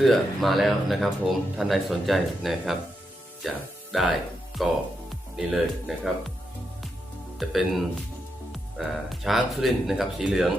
สื้อมาแล้วนะครับผมท่านใดสนใจนะครับจะได้ก็นี่เลยนะครับ จะเป็นช้างสุรินนะครับสีเหลือง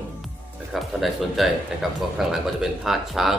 นะครับท่านใดสนใจนะครับก็ข้างหลังก็จะเป็นธาตุช้าง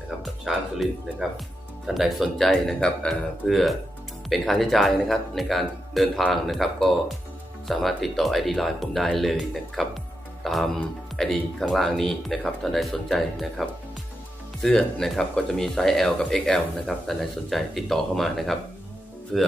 นะครับกับช้างสุรินนะครับท่านใดสนใจนะครับเพื่อเป็นค่าใช้จ่ายนะครับในการเดินทางนะครับ ก็สามารถติดต่อ ID Line ผมได้เลยนะครับ ตาม ID ข้างล่างนี้นะครับท่านใดสนใจนะครับ เสื้อนะครับก็จะมีไซส์ L กับ XL นะครับท่านใดสนใจติดต่อเข้ามานะครับ เพื่อ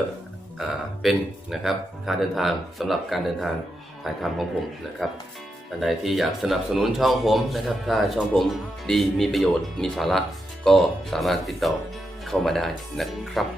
อาเป็นนะครับค่าเดินทางสำหรับการเดินทางถ่ายทำของผมนะครับท่านใดที่อยากสนับสนุนช่องผมนะครับ ถ้าช่องผมดีมีประโยชน์มีสาระก็สามารถติดต่อเข้ามาได้นะครับ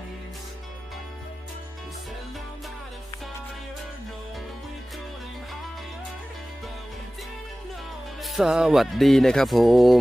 สวัสดีนะครับผม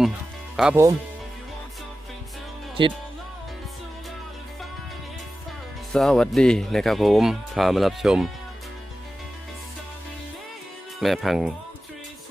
ครับผม ชิด สวัสดีนะครับผม พามารับชม แม่พัง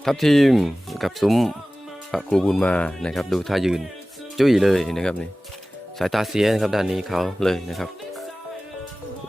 ทับทีมกับซุ้มพระครูบุญมานะครับ ดูท่ายืนจุ้ยเลยนะครับนี่สายตาเสียนะครับด้านนี้เขาเลยนะครับ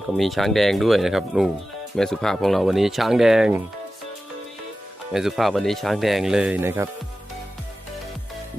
ก็มีช้างแดงด้วยนะครับนู่นแม่สุภาพของเราวันนี้ช้างแดงแม่สุภาพวันนี้ช้างแดงเลยนะครับ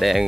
แดง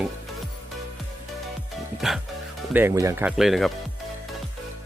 แดงมาอย่างคักเลยนะครับ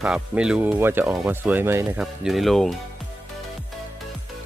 ภาพไม่รู้ว่าจะออกมาสวยไหมนะครับ อยู่ในโรง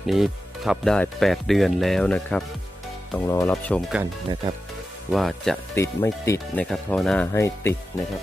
นี้ทับได้ 8 เดือนแล้วนะครับ ต้องรอรับชมกันนะครับ ว่าจะติดไม่ติดนะครับภาวนาให้ติดนะครับ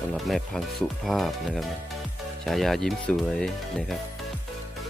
สำหรับแม่พังสุภาพนะครับฉายายิ้มสวยนะครับ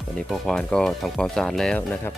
ตอนนี้พ่อควานก็ทำความสะอาดแล้วนะครับ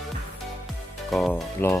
ก็รอ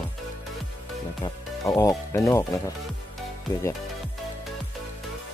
นะครับ เอาออกด้านนอกนะครับ เพื่อจะ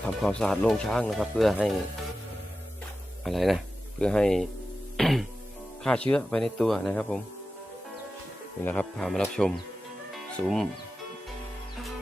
ทำความสะอาดโรงช้างนะครับ เพื่อให้อะไรนะเพื่อให้ฆ่าเชื้อไปในตัวนะครับผมนี่นะครับพามารับชมซุ้ม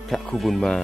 พระครูบุญมา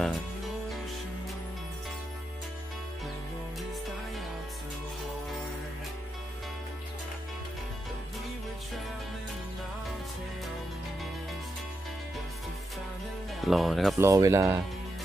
รอนะครับ รอเวลา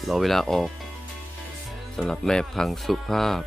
รอเวลาออกำหรับแม่พังสุภาพ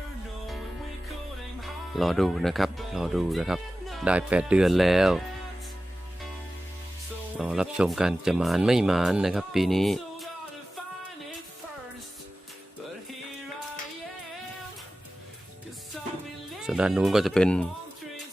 รอดูนะครับ รอดูนะครับ ได้ 8 เดือนแล้ว รอรับชมกันจะหมานไม่หมานนะครับ ปีนี้ ส่วนด้านนู้นก็จะเป็น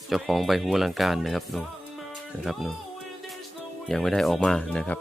เจ้าของใบหูอลังการนะครับนูนนะครับนู่นยังไม่ได้ออกมานะครับ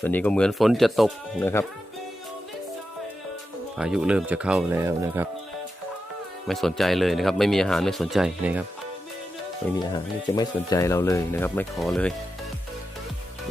ตอนนี้ก็เหมือนฝนจะตกนะครับ พายุเริ่มจะเข้าแล้วนะครับ ไม่สนใจเลยนะครับ ไม่มีอาหารไม่สนใจนะครับ ไม่มีอาหารนี่จะไม่สนใจเราเลยนะครับ ไม่ขอเลย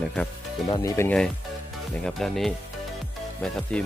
นะครับส่วนด้านนี้เป็นไงนะครับ ด้านนี้แม่ทับทิม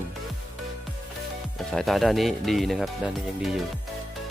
สายตาด้านนี้ดีนะครับ ด้านนี้ยังดีอยู่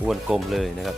อ้วนกลมเลยนะครับ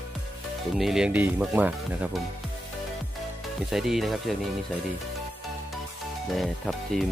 กลุ่มนี้เลี้ยงดีมากๆนะครับผมนิสัยดีนะครับเชือกนี้นิสัยดีแม่ทับทิม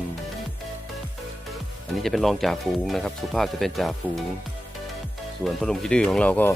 อันนี้จะเป็นรองจ่าฝูงนะครับ สุภาพจะเป็นจ่าฝูง ส่วนพนมคิดดื้อของเราก็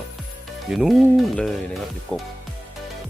อยู่นู้นเลยนะครับ อยู่กก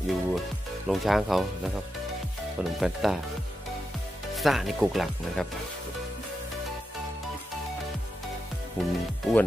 อยู่โรงช้างเขานะครับพนมแฟนตาซ่าในกกหลักนะครับหุ่นอ้วน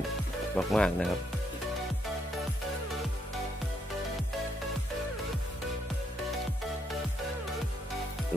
มากๆนะครับ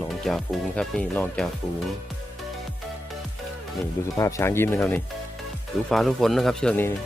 ลองจ่าฝูงครับนี่ลองจ่าฝูง นี่ดูสภาพช้างยิ้มนะครับนี่รู้ฟ้ารู้ฝนนะครับ เชือกนี้นี่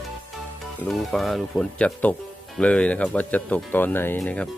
รู้ฟ้ารู้ฝนจะตกเลยนะครับ ว่าจะตกตอนไหนนะครับ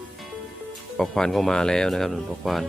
ปอควานก็มาแล้วนะครับนุ่นปอควาน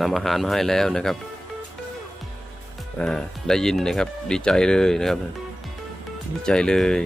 นำอาหารมาให้แล้วนะครับอ่าได้ยินนะครับดีใจเลยนะครับ ดีใจเลย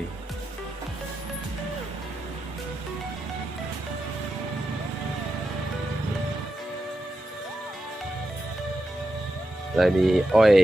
แล้มีอ้อย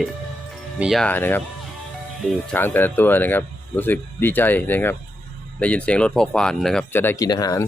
มีหญ้านะครับ ดูช้างแต่ละตัวนะครับ รู้สึกดีใจนะครับ ได้ยินเสียงรถพ่อควานนะครับ จะได้กินอาหาร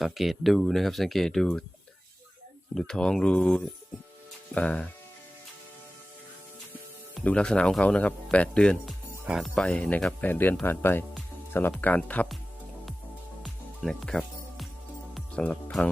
สังเกตดูนะครับ สังเกตดู ดูท้องดูอ่าดูลักษณะของเขานะครับ 8 เดือนผ่านไปนะครับ 8 เดือนผ่านไปสำหรับการทับนะครับสำหรับพัง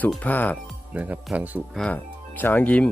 สุภาพ นะครับพังสุภาพ ช้างยิ้ม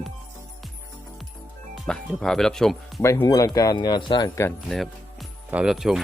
ไปเดี๋ยวพาไปรับชม ใบหูอลังการงานสร้างกันนะครับ พาไปรับชม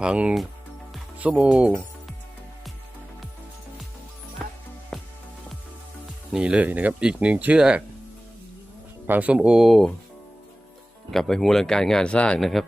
พังสมโอนี่เลยนะครับ อีกหนึ่งเชือก พังส้มโอ กับใบหูอลังการงานสร้างนะครับ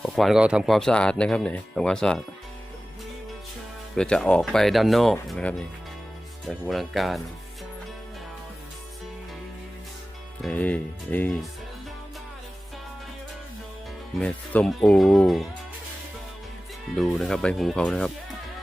พอควานก็ทำความสะอาดนะครับเนี่ยทำความสะอาดเพื่อจะออกไปด้านนอกนะครับนี่ ใบหูอลังการนี่นี่แม่ส้มโอ ดูนะครับใบหูเขานะครับ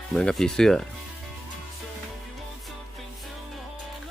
เหมือนกับผีเสื้อ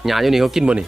หญ้าอยู่นี่เขากินบ่นี่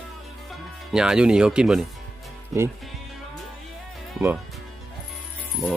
หญ้าอยู่นี่เขากินบ่นี่นี่บ่บ่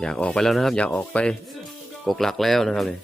อยากออกไปแล้วนะครับ อยากออกไป กกหลักแล้วนะครับเลย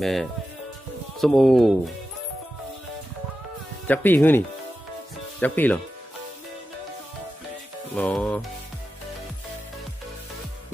แม่ส้มโอจักปี้คือนี่ จักปี้เหรออ๋อ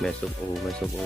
แม่ส้มโอแม่ส้มโอ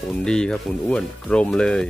หุ่นดีครับหุ่นอ้วนกลมเลย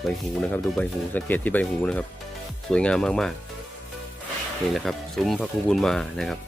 ใบหูนะครับ ดูใบหูสังเกตที่ใบหูนะครับ สวยงามมากๆ นี่แหละครับ ซุ้มพระครูบุญมานะครับ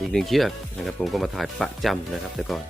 อีกหนึ่งเชือกนะครับ ผมก็มาถ่ายประจำนะครับ แต่ก่อน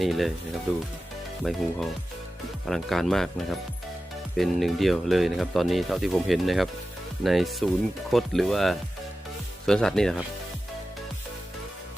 นี่เลยนะครับดูใบหูเขาอลังการมากนะครับ เป็นหนึ่งเดียวเลยนะครับ ตอนนี้เท่าที่ผมเห็นนะครับ ในศูนย์คดหรือว่าสวนสัตว์นี่นะครับ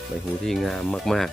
ใบหูที่งามมาก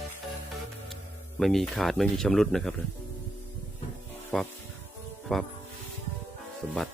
ๆ ไม่มีขาดไม่มีชำรุดนะครับฟับฟับสะบัด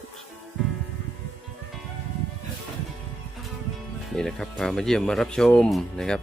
นี่นะครับพามาเยี่ยมมารับชมนะครับ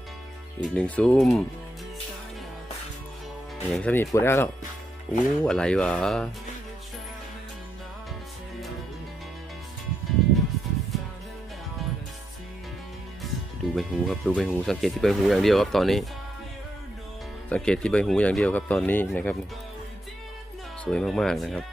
อีกหนึ่งซุ้มอย่างครับนี่ปวดแล้วแล้วอู้อะไรวะดูใบหูครับดูใบหูสังเกตที่ใบหูอย่างเดียวครับตอนนี้ สังเกตที่ใบหูอย่างเดียวครับตอนนี้นะครับ สวยมากๆนะครับ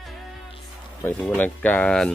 ใบหูอลังการ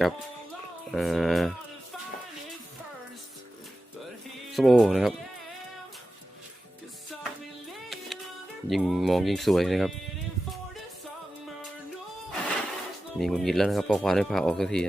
กับอ่อ สโอนะครับ ยิ่งมองยิ่งสวยนะครับ มีหงุดหงิดแล้วนะครับพอควานไม่พาออกสักที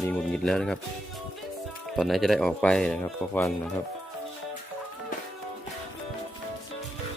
มีหงุดหงิดแล้วนะครับ ตอนไหนจะได้ออกไปนะครับพอควานนะครับ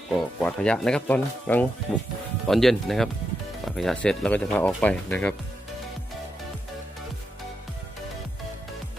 ก็กวาดขยะนะครับ ตอนกลางบุกตอนเย็นนะครับกวาดขยะเสร็จแล้วก็จะพาออกไปนะครับ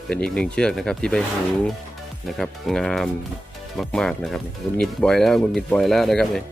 เป็นอีกหนึ่งเชือกนะครับที่ใบหู นะครับ งามมาก ๆนะครับนี่หงุดหงิดบ่อยแล้วหงุดหงิดบ่อยแล้วนะครับนี่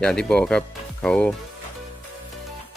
อย่างที่บอกครับเขา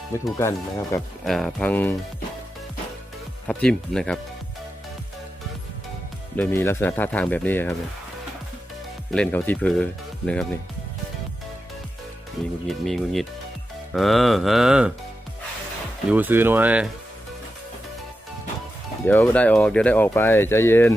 ไม่ถูกกันนะครับกับพังทับทิมนะครับ โดยมีลักษณะท่าทางแบบนี้ครับเล่นเขาที่เพอนะครับนี่มีหงุดหงิดมีหงุดหงิดอ่าฮะอยู่ซื้อหน่อย เดี๋ยวได้ออกเดี๋ยวได้ออกไปใจเย็น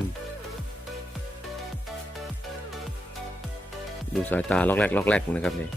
ดูสายตาล็อกแรกล็อกแรกนะครับนี่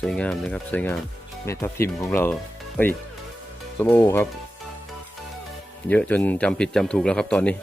สวยงามนะครับสวยงามแม่ทับทิมของเราเอ้ยสมโอครับ เยอะจนจำผิดจำถูกแล้วครับตอนนี้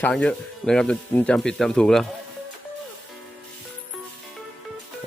ช้างเยอะนะครับจนจำผิดจำถูกแล้ว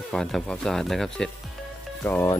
ควานทำความสะอาดนะครับ เสร็จก่อน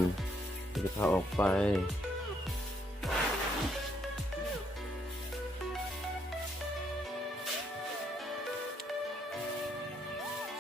จะพาออกไป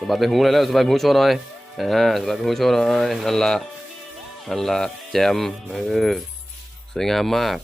ะบัดไปหูเลยแล้วสะบัดไปหูโชว์หน่อยอ่าสะบัดไปหูโชว์หน่อยนั่นละนั่นละแจมเออสวยงามมาก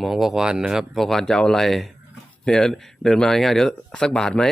มองพ่อควานนะครับพ่อควานจะเอาอะไรเดี๋ยวเดินมาง่ายเดี๋ยวสักบาทไหม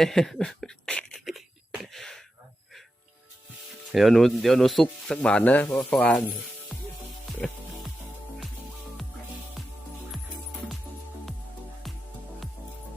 เดี๋ยวหนูเดี๋ยวหนูซุกสักบาทนะพ่อควาน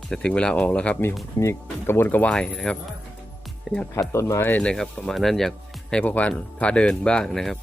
จะถึงเวลาออกแล้วครับ มีมี กระวนกระวายนะครับ อยากขัดต้นไม้นะครับ ประมาณนั้นอยากให้พ่อควานพาเดินบ้างนะครับ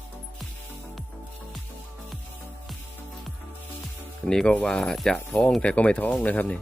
อันนี้ก็ว่าจะท้องแต่ก็ไม่ท้องนะครับนี่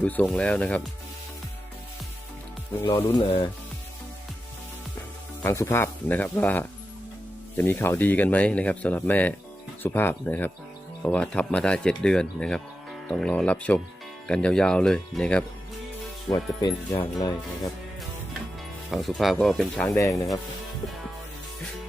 ดูทรงแล้วนะครับยังรอรุ้นเอ่อฟังสุภาพนะครับว่าจะมีข่าวดีกันไหมนะครับสำหรับแม่สุภาพนะครับ เพราะว่าทับมาได้ 7 เดือนนะครับ ต้องรอรับชมกันยาวๆเลยนะครับ ว่าจะเป็นอย่างไรนะครับฝั่งสุภาพก็เป็นช้างแดงนะครับ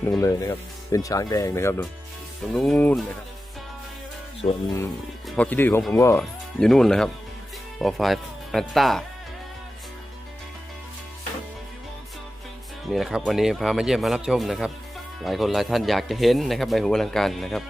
นู่นเลยนะครับ เป็นช้างแดงนะครับดูตรงนู้นนะครับ ส่วนพอคิดดื้อของผมก็อยู่นู่นนะครับพอไฟแฟนต้านี่นะครับ วันนี้พามาเยี่ยมมารับชมนะครับ หลายคนหลายท่านอยากจะเห็นนะครับใบหูอลังการนะครับ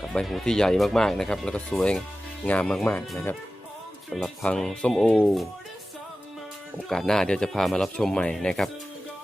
กับใบหูที่ใหญ่มากๆนะครับ แล้วก็สวยงามมากๆนะครับสำหรับพังส้มโอ โอกาสหน้าเดี๋ยวจะพามารับชมใหม่นะครับ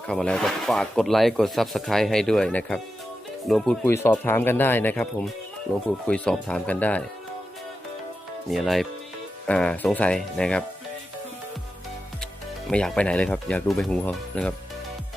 เข้ามาแล้วก็ฝากกดไลค์กด Subscribe ให้ด้วยนะครับรวมพูดคุยสอบถามกันได้นะครับ ผมรวมพูดคุยสอบถามกันได้ มีอะไรอ่าสงสัยนะครับ ไม่อยากไปไหนเลยครับ อยากดูใบหูเขานะครับ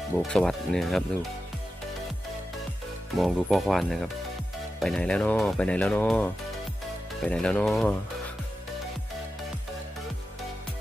โบกสวัสดเนี่ยครับดู มองดูพ่อควานนะครับ ไปไหนแล้วเนาะไปไหนแล้วเนาะไปไหนแล้วเนาะ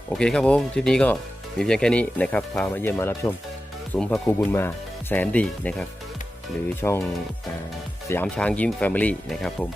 โอเคครับผมทริปนี้ก็ มีเพียงแค่นี้นะครับพามาเยี่ยมมารับชมซุ้มพระครูบุญมาแสนดีนะครับ หรือช่องอสยามช้างยิ้มแฟมิลี่นะครับผม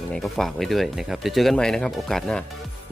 ยังไงก็ฝากไว้ด้วยนะครับจะเจอกันใหม่นะครับ โอกาสหน้า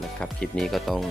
นะครับคลิปนี้ก็ต้อง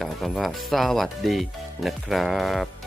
กล่าวคำว่าสวัสดีนะครับ